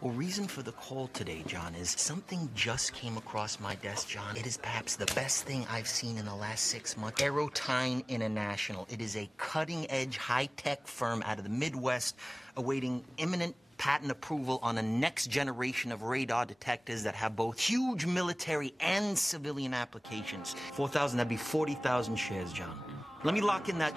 Well, reason for the call today, John, is something just came across my desk, John. It is perhaps the best thing I've seen in the last six months. Aerotyne International. It is a cutting-edge, high-tech firm out of the Midwest awaiting imminent patent approval on a next generation of radar detectors that have both huge military and civilian applications. 4,000, that'd be 40,000 shares, John. Let me lock in that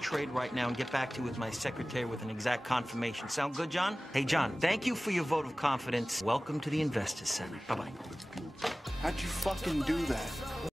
trade right now and get back to you with my secretary with an exact confirmation. Sound good, John? Hey, John, thank you for your vote of confidence. Welcome to the Investors Center. Bye-bye. How'd you fucking do that?